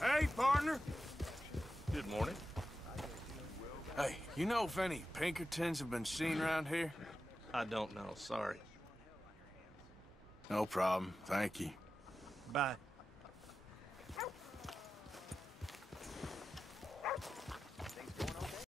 Hey, partner. Good morning. Hey, you know if any Pinkertons have been seen around here? I don't know, sorry. No problem, thank you. Bye.